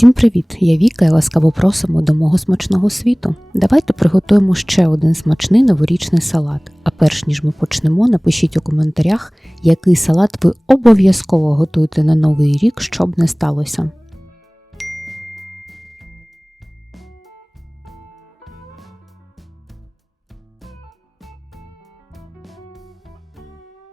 Всім привіт! Я Віка і ласкаво просимо до мого смачного світу. Давайте приготуємо ще один смачний новорічний салат. А перш ніж ми почнемо, напишіть у коментарях, який салат ви обов'язково готуєте на новий рік, щоб не сталося.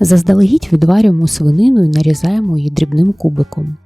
Заздалегідь відварюємо свинину і нарізаємо її дрібним кубиком.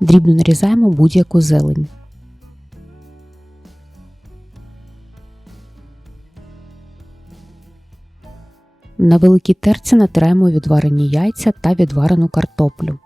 Дрібно нарізаємо будь-яку зелень. На великій терці натираємо відварені яйця та відварену картоплю.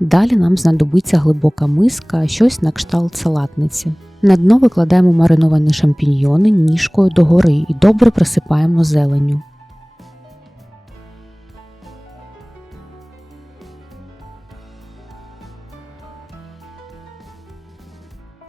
Далі нам знадобиться глибока миска, щось на кшталт салатниці. На дно викладаємо мариновані шампіньйони ніжкою догори і добре присипаємо зеленню.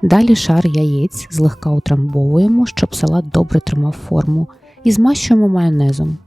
Далі шар яєць злегка утрамбовуємо, щоб салат добре тримав форму, і змащуємо майонезом.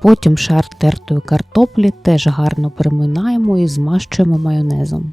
Потім шар тертої картоплі теж гарно приминаємо і змащуємо майонезом.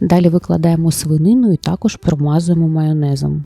Далі викладаємо свинину і також промазуємо майонезом.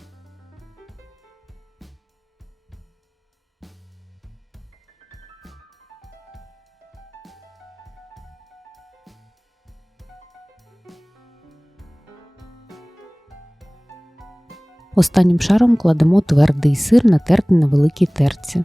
Останнім шаром кладемо твердий сир, натертий на великій терці.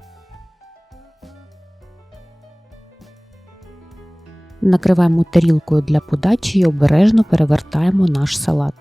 Накриваємо тарілкою для подачі і обережно перевертаємо наш салат.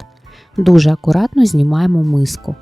Дуже акуратно знімаємо миску.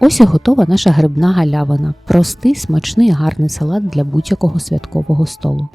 Ось і готова наша грибна галявина. Простий, смачний гарний салат для будь-якого святкового столу.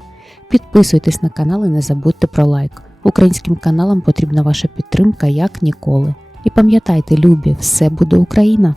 Підписуйтесь на канал і не забудьте про лайк. Українським каналам потрібна ваша підтримка як ніколи. І пам'ятайте, любі, все буде Україна!